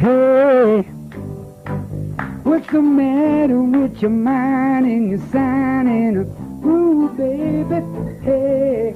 Hey, what's the matter with your mind and your sign and a ooh, baby? Hey,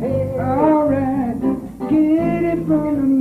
hey, alright, get it from the